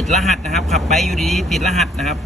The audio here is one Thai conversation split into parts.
ติดรหัสนะครับ ขับไปอยู่ดีๆติดรหัสนะครับ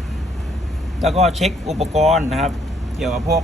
แล้วก็เช็คอุปกรณ์นะครับ เกี่ยวกับพวก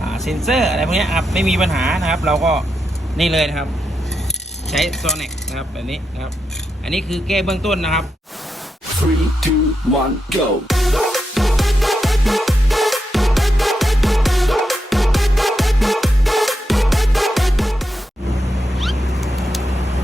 อ่าเซนเซอร์อะไรพวกเนี้ยครับไม่มีปัญหานะครับ เราก็นี่เลยนะครับ ใช้โซเน็กนะครับแบบนี้นะครับ อันนี้คือแก้เบื้องต้นนะครับ Three, two, one, go.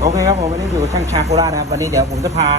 โอเคครับผมวันนี้อยู่กับช่างชาโคราชนะครับ วันนี้เดี๋ยวผมจะพา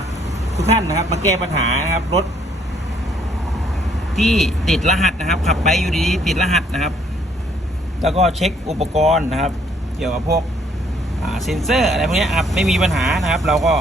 ทุกท่านนะครับ มาแก้ปัญหานะครับรถ ที่ติดรหัสนะครับ ขับไปอยู่ดีๆติดรหัสนะครับ แล้วก็เช็คอุปกรณ์นะครับ เกี่ยวกับพวกเซนเซอร์อะไรพวกนี้ครับไม่มีปัญหานะครับ เราก็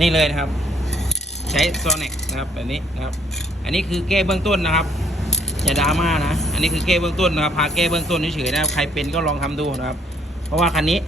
นี่เลยนะครับ ใช้โซเน็กนะครับแบบนี้นะครับ อันนี้คือแก้เบื้องต้นนะครับอย่าดราม่านะ อันนี้คือแก้เบื้องต้นนะครับ พาแก้เบื้องต้นเฉยๆนะครับ ใครเป็นก็ลองทำดูนะครับ เพราะว่าคันนี้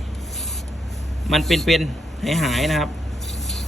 มันเป็นเป็นหายหายๆนะครับ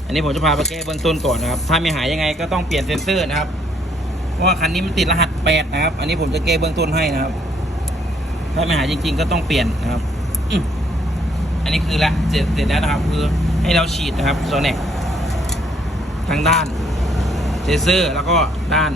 อันนี้ผมจะพาไปแก้เบื้องต้นก่อนนะครับ ถ้าไม่หายยังไงก็ต้องเปลี่ยนเซนเซอร์นะครับ เพราะว่าคันนี้มันติดรหัสแปดนะครับ อันนี้ผมจะแก้เบื้องต้นให้นะครับ ถ้าไม่หายจริง ๆ ก็ต้องเปลี่ยนนะครับอันนี้คือละเสร็จเสร็จแล้วนะครับ คือให้เราฉีดนะครับโซเน็กทั้งด้านเซนเซอร์ แล้วก็ด้าน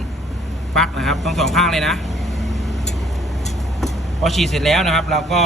ปลั๊กนะครับต้งสองข้างเลยนะ พอฉีดเสร็จแล้วนะครับ เราก็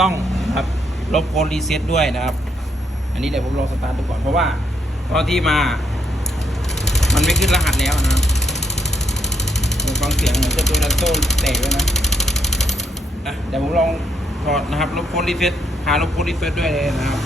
ต้องนะครับลบโคนรีเซ็ตด้วยนะครับ อันนี้เดี๋ยวผมลองสตาร์ทดูก่อนเพราะว่า ตอนที่มา มันไม่ขึ้นรหัสแล้วนะครับผมฟังเสียงเหมือนจะตัวดันโซ่แตกแล้วนะนะเดี๋ยวผมลองถอดนะครับลบโคนรีเซ็ตหาลบโคนรีเซ็ตด้วยเลยนะครับ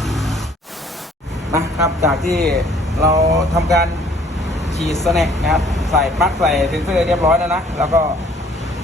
นะครับจากที่เราทำการฉีดสแน็คนะครับ ใส่ปลั๊กใส่เซนเซอร์เรียบร้อยแล้วนะแล้วก็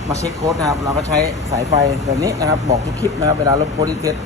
มาเช็คโค้ดนะครับ เราก็ใช้สายไฟแบบนี้นะครับ บอกทุกคลิปนะครับ เวลาลบโค้ดที่เซ็ต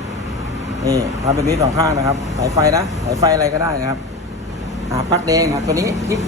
นี่ทำแบบนี้สองข้างนะครับ สายไฟนะ สายไฟอะไรก็ได้นะครับ อ่าปลั๊กแดงนะตัวนี้คลิป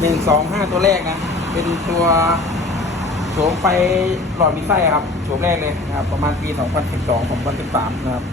หนึ่งสองห้าตัวแรกนะ เป็นตัวโฉมไฟหลอดมีไส้ครับโฉมแรกเลยนะครับ ประมาณปี 2012 2013 นะครับ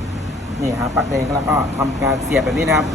นี่หาปลั๊กแดงแล้วก็ทำการเสียบแบบนี้นะครับ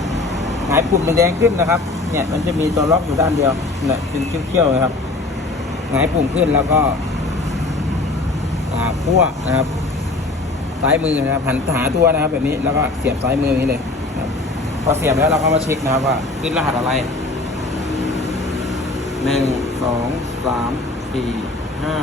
หายปุ่มมันแดงขึ้นนะครับ เนี่ยมันจะมีตัวล็อกอยู่ด้านเดียวเนี่ยเป็นเขี้ยวๆนะครับ หายปุ่มขึ้นแล้วก็อ่าขั้วนะครับ ซ้ายมือนะครับหันหาตัวนะครับ แบบนี้แล้วก็เสียบซ้ายมืออย่างนี้เลย พอเสียบแล้วเราก็มาเช็คนะครับว่าขึ้นรหัสอะไรหนึ่งสองสามสี่ห้า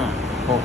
หก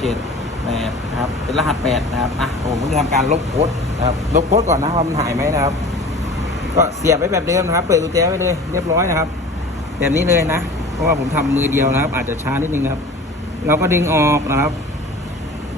เจ็ดแปดนะครับ เป็นรหัสแปดนะครับอะผมจะทำการลบโค้ดนะครับลบโค้ดก่อนนะว่ามันหายไหมนะครับ ก็เสียบไว้แบบเดิมนะครับ เปิดกุญแจไว้เลยเรียบร้อยนะครับ แบบนี้เลยนะ เพราะว่าผมทำมือเดียวนะครับ อาจจะช้านิดนึงนะครับ เราก็ดึงออกนะครับ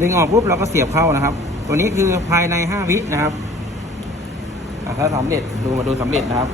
ดึงออกปุ๊บเราก็เสียบเข้านะครับ ตัวนี้คือภายในห้าวินะครับ ถ้าสำเร็จดูมาดูสำเร็จนะครับ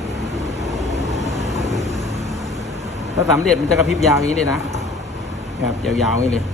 ถ้าสำเร็จมันจะกระพริบยาวอย่างนี้เลยนะครับยาวๆอย่างนี้เลย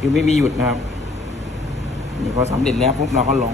คือไม่มีหยุดนะครับนี่พอสำเร็จแล้วปุ๊บเราก็ลง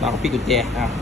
เราก็ปิดกุญแจนะครับ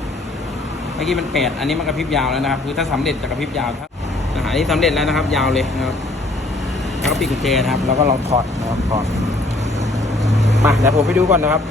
เมื่อกี้มันแปดอันนี้มันกระพริบยาวแล้วนะครับ คือถ้าสำเร็จจะกระพริบยาวถ้าอาหารนี้สำเร็จแล้วนะครับ ยาวเลยนะครับแล้วก็ปิดกุญแจนะครับ แล้วก็เราถอดนะครับถอดมาเดี๋ยวผมไปดูก่อนนะครับ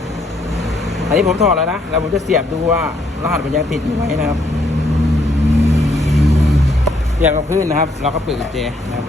อันนี้ผมถอดแล้วนะ แล้วผมจะเสียบดูว่ารหัสมันยังติดอยู่ไหมนะครับเสียบกับพื้นนะครับ เราก็เปิดกุญแจนะครับ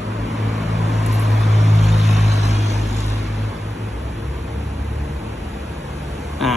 อ่า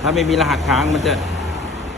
ถ้าไม่มีรหัสค้างมันจะ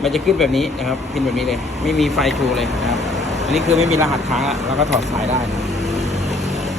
มันจะขึ้นแบบนี้นะครับขึ้นแบบนี้เลย ไม่มีไฟชูเลยนะครับ อันนี้คือไม่มีรหัสค้างอะเราก็ถอดสายได้นะ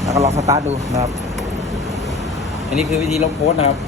แล้วก็ลองสตาร์ทดูนะครับ อันนี้คือวิธีลบโค้ดนะครับ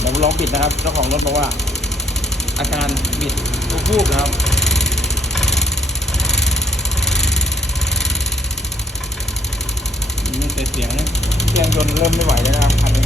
เดี๋ยว ผมลองปิดนะครับเจ้าของรถบอกว่า อาการบิดฟูบๆนะครับนี่เสียงเครื่องยนต์เริ่มไม่ไหวแล้วนะครับคันนี้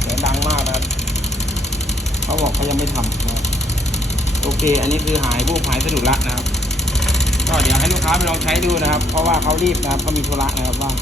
เสียงดังมากนะครับเขาบอกเขายังไม่ทำนะโอเค อันนี้คือหายบูบหายสะดุดละนะครับก็เดี๋ยวให้ลูกค้าไปลองใช้ดูนะครับ เพราะว่าเขารีบนะครับเขามีธุระนะครับว่า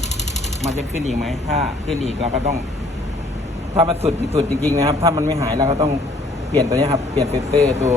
มันจะขึ้นอีกไหม ถ้าขึ้นอีกเราก็ต้อง ถ้ามันสุดสุดจริงๆนะครับ ถ้ามันไม่หายเราก็ต้องเปลี่ยนตัวนี้ครับ เปลี่ยนเซนเซอร์ตัว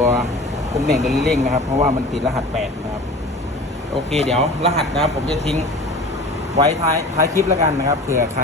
ตำแหน่งตัวเร่งนะครับ เพราะว่ามันติดรหัสแปดนะครับ โอเค เดี๋ยวรหัสนะครับ ผมจะทิ้งไว้ท้ายท้ายคลิปแล้วกันนะครับ เผื่อใคร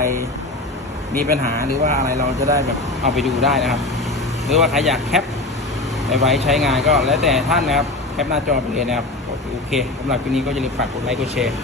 มีปัญหาหรือว่าอะไรเราจะได้แบบเอาไปดูได้นะครับ หรือว่าใครอยากแคปไปไว้ใช้งานก็แล้วแต่ท่านนะครับ แคปหน้าจอไปเลยนะครับ โอเคสำหรับคลิปนี้ก็อย่าลืมฝากกดไลค์กดแชร์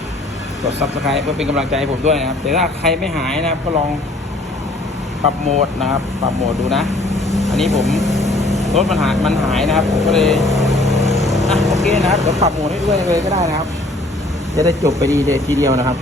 กด subscribe เพื่อเป็นกำลังใจให้ผมด้วยนะครับ แต่ถ้าใครไม่หายนะครับก็ลอง ปรับโหมดนะครับ ปรับโหมดดูนะ อันนี้ผมรถมันหายมันหายนะครับ ผมก็เลยอะโอเคนะครับเดี๋ยวปรับโหมดให้ด้วยเลยก็ได้นะครับ จะได้จบไปดีเดทีเดียวนะครับ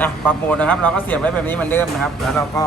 อะปรับโหมดนะครับ เราก็เสียบไว้แบบนี้เหมือนเดิมนะครับ แล้วเราก็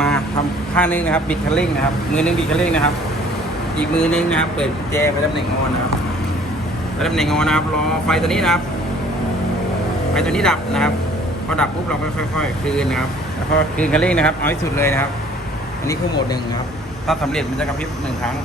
มาทำข้างนึงนะครับ บิดคันเร่งนะครับ มือนึงบิดคันเร่งนะครับ อีกมือนึงนะครับ เปิดกุญแจไปตำแหน่งออนนะครับไปตำแหน่งออนนะครับรอไฟตัวนี้นะครับไฟตัวนี้ดับนะครับ พอดับปุ๊บเราก็ค่อยๆคืนนะครับแล้วก็คืนคันเร่งนะครับเอาให้สุดเลยนะครับ อันนี้คือโหมดหนึ่งครับ ถ้าสำเร็จมันจะกระพริบหนึ่งครั้ง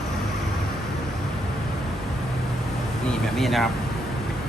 นี่แบบนี้นะครับ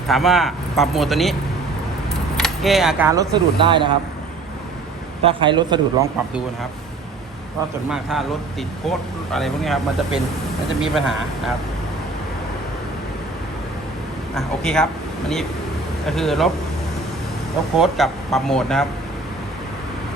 ถามว่าปรับโหมดตัวนี้ แก้อาการรถสะดุดได้นะครับ ถ้าใครรถสะดุดลองปรับดูนะครับเพราะส่วนมากถ้ารถติดโค้ดอะไรพวกนี้ครับ มันจะเป็นมันจะมีปัญหานะครับอะโอเคครับ อันนี้ก็คือลบ ลบโค้ดกับปรับโหมดนะครับ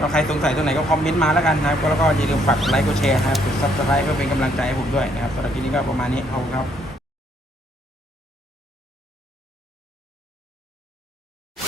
ก็ใครสงสัยตรงไหนก็คอมเมนต์มาแล้วกันนะครับ แล้วก็อย่าลืมฝากไลค์กดแชร์นะครับกดซับสไครต์เพื่อเป็นกำลังใจให้ผมด้วยนะครับสำหรับคลิปนี้ก็ประมาณนี้เอบคุณครับ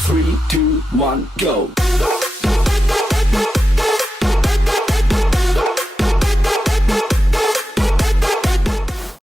Three, two, one, go.